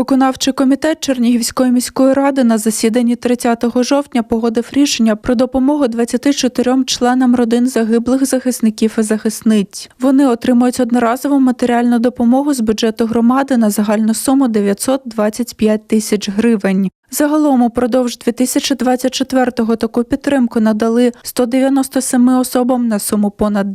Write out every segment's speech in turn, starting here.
Виконавчий комітет Чернігівської міської ради на засіданні 30 жовтня погодив рішення про допомогу 24 членам родин загиблих захисників і захисниць. Вони отримують одноразову матеріальну допомогу з бюджету громади на загальну суму 925 тисяч гривень. Загалом упродовж 2024-го таку підтримку надали 197 особам на суму понад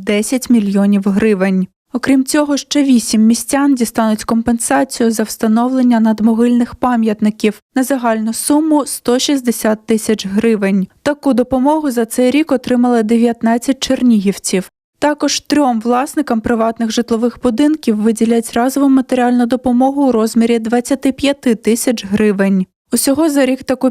10 мільйонів гривень. Окрім цього, ще вісім містян дістануть компенсацію за встановлення надмогильних пам'ятників на загальну суму 160 тисяч гривень. Таку допомогу за цей рік отримали 19 чернігівців. Також трьом власникам приватних житлових будинків виділять разову матеріальну допомогу у розмірі 25 тисяч гривень. Усього за рік таку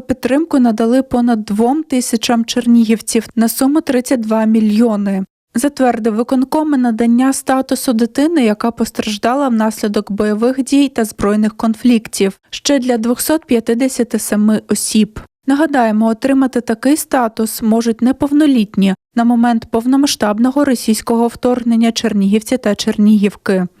підтримку надали понад двом тисячам чернігівців на суму 32 мільйони. Затвердив виконком надання статусу дитини, яка постраждала внаслідок бойових дій та збройних конфліктів, ще для 257 осіб. Нагадаємо, отримати такий статус можуть неповнолітні на момент повномасштабного російського вторгнення Чернігівці та Чернігівки.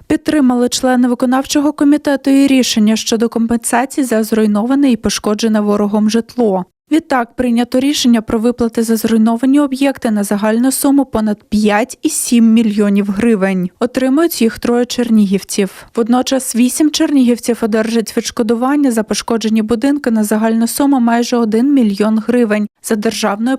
Підтримали члени виконавчого комітету і рішення щодо компенсації за зруйноване і пошкоджене ворогом житло. Відтак прийнято рішення про виплати за зруйновані об'єкти на загальну суму понад 5,7 мільйонів гривень. Отримують їх троє чернігівців. Водночас вісім чернігівців одержать відшкодування за пошкоджені будинки на загальну суму майже 1 мільйон гривень. За державною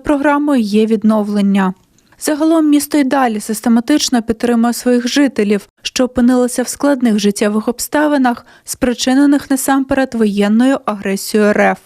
програмою є відновлення. Загалом місто й далі систематично підтримує своїх жителів, що опинилися в складних життєвих обставинах, спричинених насамперед воєнною агресією РФ.